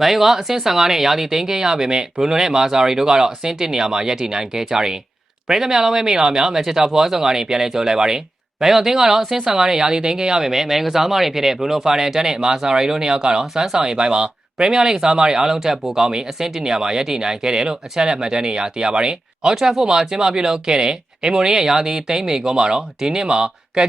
မန်ယူကအဆင့်15နဲ့ရာသီသိမ်းခဲ့ရပေမဲ့ဘရူနိုနဲ့မာဇာရီတို့ကတော့အဆင့်1နေရာမှာရပ်တည်နိုင်ခဲ့ကြတယ်။ပရိသတ်များလုံးပဲမိလာများမန်ချက်စတာဖွားဆောင်ကနေပြန်လည်ကြိုလိုက်ပါတယ်။မန်ယူအသင်းကတော့အဆင့်15နဲ့ရာသီသိမ်းခဲ့ရပေမဲ့မန်ကစားသမားတွေဖြစ်တဲ့ဘရူနိုဖာနန်တက်နဲ့မာဇာရီတို့နှစ်ယောက်ကတော့စွမ်းဆောင်ရေးပိုင်းမှာပရီးမီးယားလိဂ်ကစားသမားတွေအားလုံးထက်ပိုကောင်းပြီးအဆင့်1နေရာမှာရပ်တည်နိုင်ခဲ့တယ်လို့အချက်လက်မှတ်တမ်းတွေအရသိရပါတယ်။ Old Trafford မှာကျင်းပပြုလုပ်ခဲ့တဲ့အီမိုရီရဲ့ရာသီသိမ်းမေကွန်းမှာတော့ဒီနှစ်မှာကက်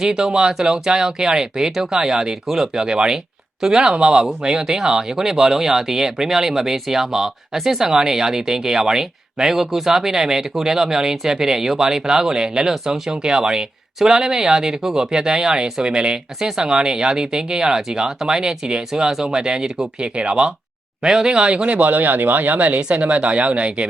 ကြီးသုံးပါးစလုံးကြားရောက်ခဲ့ရတဲ့ဘေးဒုက္ခရာသီတစ်ခုလို့ပြောခဲ့ပါတယ်။ သူပြောတာမမှားပါဘူး။မန်ယူအသင်းဟာယခုနှစ်ဘောလုံးရာသီရဲ့ပရီးမီးယားလိဂ်မပေးစရာမှာအဆင့်15နဲ့ရာသီသိမ်းခဲ့ရပါတယ်။မန်ယူကိုကူစားပေးနိုင်မဲ့တခုတည်းသောမျှော်လင့်ချက်ဖြစ်တဲ့ယူပါလီဖလားကိုလည်းလက်လွတ်ဆုံးရှုံးခဲ့ရပါတယ်။စူလာလည်းမဲ့ရာသီတစ်ခုကိုဖျက်ဆီးရတယ်ဆိုပေမဲ့လည်းအဆင့်15နဲ့ရာသီသိမ်းခဲ့ရတာကြီးကတမိုင်းနဲ့ချီတဲ့အဆိုးအဆုံးမှတ်တမ်းကြီးတစ်ခုဖြစ်ခဲ့တာပါ။မဲယိုတင်ကယခုနှစ်ဘောလုံးရာသီမှာရမှတ်42မှတ်သာရယူနိုင်ခဲ့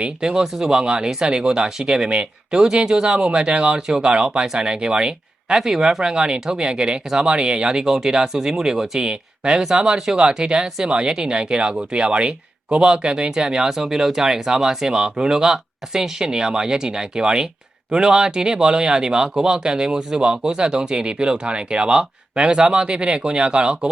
ပြီးတွင်းကိုစုစုပေါင်းက44ကိုသာရှိခဲ့ပေမဲ့ဒူးချင်းစူးစမ်းမှုမှတ်တမ်းကောင်းတချို့ကတော့ပိုင်ဆိုင်နိုင်ခဲ့ပါတယ်။ FA Reference ကနေထုတ်ပြန်ခဲ့တဲ့ကစားမတွေရဲ့ရာသီကုန် data စုစည်းမှုတွေကိုကြည့်ရင်မဲကစားမတချို့ကထိပ်တန်းအဆင့်မှာရပ်တည်နိုင်ခဲ့တာကိုတွေ့ရပါတယ်။ကိုဘော့ကန်သွင်းချက်အများဆုံးပြုလုပ်ကြတဲ့ကစားမအဆင့်မှာဘရူနိုကအဆင့်8နေရာမှာရပ်တည်နိုင်ခဲ့ပါတယ်။ဘရူနိုဟာဒီနှစ်ဘောလုံးရာသီမှာကိုဘော့ကန်သွင်းမှုစုစုပေါင်း63ချိန်ထိပြုလုပ်ထားနိုင်ခဲ့တာပါ။မန်ကစားမအသစ်ဖြစ်တဲ့ကိုညာကတော့ကို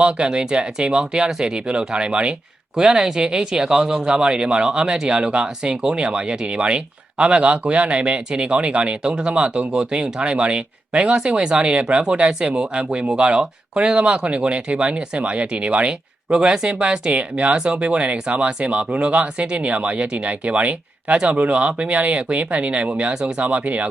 ဘော့ကန်သွင်းချက်အချိန်ပေါင်း130ထိပြုလုပ်ထားနိုင်ပါတယ်။ကိုရနိုင်ချင်း H အကောင်းဆုံးစားမတွေထဲမှာတော့အာမက်ဒီယာလိုကအဆင့်9နေရာမှာရပ်တည်နေပါတယ်။ အာမက်ကကိုရနိုင်မဲ့အခြေအနေကောင်းတွေကနေ3.3ကိုသွင်းယူထားနိုင်ပါတယ်။မန်ကစိတ်ဝင်စားနေတဲ့ Brentford တိုက်စစ်မှုအန်ပွေမူကတော့9.8ကိုနဲ့ထိပ်ပိုင်းအဆင့်မှာရပ်တည်နေပါတယ်။ progressing pass တွေအများဆုံးပေးပို့နိုင်တဲ့ကစားမအဆင့်မှာ Bruno ကအဆင့်1နေရာမှာရပ်တည်နိုင်ခဲ့ပါတယ်။ဒါကြောင့် Bruno ဟာ Premier League ရဲ့အခွင့်အရေးဖန်တီးနိုင်မှုအများဆုံးကစားမဖြစ်နေတာ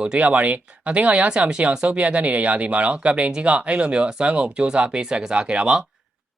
ကိုတွေ့ရပါတယ်။အသင်းကရချာမရှိအောင်စုပ်ပြတ်တတ်နေတဲ့ယာတီမှာတော့ကပတိန်ကြီးကအဲ့လိုမျိုးအစွမ်းကုန်စ조사ပေးဆက်ကစားခဲ့တာပါ။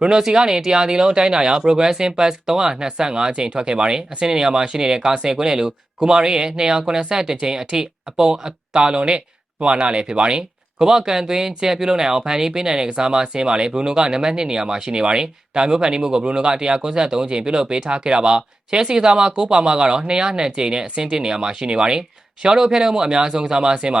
Bruno C ကနေတရားဒီလုံးတိုင်းတာရ progressing pass 325ချိန်ထွက်ခဲ့ပါတယ်။အဆင့်နေရာမှာရှိနေတဲ့ကာဆယ်ကွင်းနဲ့လူဂူမာရီရဲ့281ချိန်အထိအပုံအတာလွန်တဲ့ပမာဏလည်းဖြစ်ပါတယ်။ကမ္ဘာကန်သွင်းကျဲပြုလုပ်နိုင်အောင်ဖန်တီးပေးနိုင်တဲ့ကစားမဆင်းပါလေဘရူနိုကနံပါတ်2နေရာမှာရှိနေပါတယ်။ဒါမျိုးဖန်တီးမှုကိုဘရူနိုက193ချိန်ပြုလုပ်ပေးထားခဲ့တာပါ။ချဲစီကစားမကိုပါမာကတော့202ချိန်နဲ့အဆင့်1နေရာမှာရှိနေပါတယ်။ရှော့တို့ဖျက်လို့မှုအများဆုံးကစားမဆင်းမှာ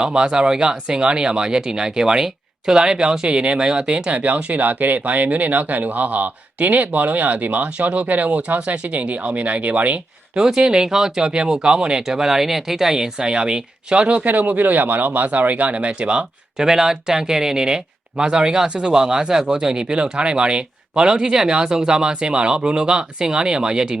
တော့မာဆာရိုီကအဆင့်9နေရာမှာရပ်တည်နိုင်ခဲ့ပါတယ်။ ချိုသားနဲ့ပြောင်းရွှေ့ရည်နဲ့မန်ယူအသင်းထံပြောင်းရွှေ့လာခဲ့တဲ့ဘိုင်ယန်မြို့နယ်နောက်ခံလူဟောင်းဟာဒီနှစ်ဘောလုံးရာသီမှာရှော့ထိုးဖျက်တဲ့မှု68ကြိမ်ထိအောင်မြင်နိုင်ခဲ့ပါတယ်။ဒိုးချင်းလိန်ခေါကြော်ပြတ်မှုကောင်းမွန်တဲ့ဒဗလာတွေနဲ့ထိတိုက်ရင်ဆိုင်ရပြီးရှော့ထိုးဖျက်တဲ့မှုပြုလုပ်ရမှာတော့မာဇာရီကနံပါတ်7ပါ။ဒဗလာတန်ခဲတဲ့အနေနဲ့မာဇာရီကစုစုပေါင်း59ကြိမ်ထိပြုလုပ်ထားနိုင်ပါတယ်။ဘောလုံးထိချက်အများဆုံးကစားမဆင်းမှာတော့ဘရူနိုကအဆင့်9နေရာမှာရပ်တည်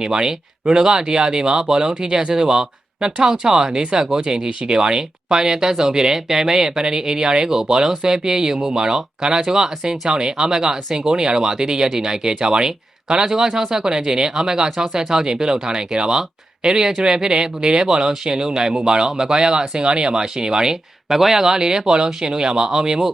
နေပါတယ်။ဘရူနိုကဒီယာဒီမှာဘောလုံးထိချက်စုစုပေါင်း 2649ချိန်ထိရှိခဲ့ပါတယ်။ Final တက်ဆုံဖြစ်တဲ့ပြိုင်ပွဲရဲ့ penalty area တွေကိုဘောလုံးဆွဲပြေးယူမှုမှာတော့ဂါနာချိုကအဆင့်6နဲ့အာမက်ကအဆင့်9နေရာတော့မှာတည်တည်ရပ်တည်နိုင်ခဲ့ကြပါတယ်။ဂါနာချိုက68ချိန်နဲ့အာမက်က66ချိန်ပြုတ်လောက်ထားနိုင်ခဲ့တာပါ။ area ကျွဲဖြစ်တဲ့လေထဲပေါ်လုံးရှင်လို့နိုင်မှုမှာတော့မကွာယာကအဆင့်9နေရာမှာရှိနေပါတယ်။မကွာယာကလေထဲပေါ်လုံးရှင်လို့ရမှာအောင်မြင်မှု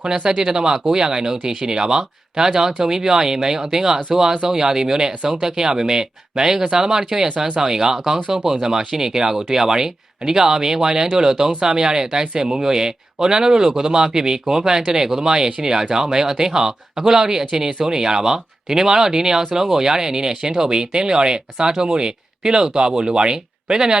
81.9ရာခိုင်နှုန်းထိရှိနေတာပါ။ဒါကြောင့်ချုံပြီးပြောရရင်မန်ယူအသင်းကအဆိုးအဆုံးရာသီမျိုးနဲ့အဆုံးသက်ခဲ့ရပေမဲ့မန်ယူကစားသမားတချို့ရဲ့စွမ်းဆောင်ရည်ကအကောင်းဆုံးပုံစံမှာရှိနေကြတာကိုတွေ့ရပါတယ်။အဓိကအပြင်ဝိုင်လန်တို့လိုသုံးစားမရတဲ့တိုက်စစ်မှုမျိုးရဲ့အော်နာနိုတို့လိုကိုသမားဖြစ်ပြီးဂွန်ဖန်တက်တဲ့ကိုသမားရဲ့ရှိနေတာကြောင့်မန်ယူအသင်းဟာအခုလောက်ထိအခြေအနေဆိုးနေရတာပါ။ဒီနေ့မှာတော့ဒီနေရာစလုံးကိုရတဲ့အနေနဲ့ရှင်းထုတ်ပြီးတင်းလျော်တဲ့အစားထိုးမှုတွေ ပြုလုပ်သွားဖို့လိုပါတယ်။ပရိသတ်များ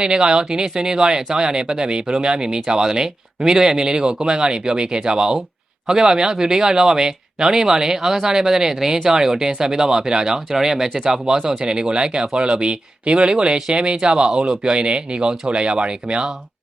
အနေနဲ့ကရောဒီနေ့ဆွေးနွေးသွားတဲ့အကြောင်းအရာနဲ့ပတ်သက်ပြီးဘယ်လိုများမြင်မိကြပါသလဲမိမိတို့ရဲ့အမြင်လေးတွေကိုကွန်မန့်ကနေပြောပေးခဲ့ကြပါဦးဟုတ်ကဲ့ပါဗျာဗီဒီယိုလေးကတော့ပါမယ်နောက်နေ့မှာလည်းအားကစားနဲ့ပတ်သက်တဲ့သတင်းအကြောင်းတွေကိုတင်ဆက်ပေးသွားမှာဖြစ်တာကြောင့်ကျွန်တော်ရဲ့ Manchester Football Zone Channel လေးကို like and follow လုပ်ပြီးဒီဗီဒီယိုလေးကိုလည်း share ပေးကြပါဦးလို့ပြောရင်းနဲ့ညီကုန်းချုပ်လိုက်ရပါတယ်ခင်ဗျာ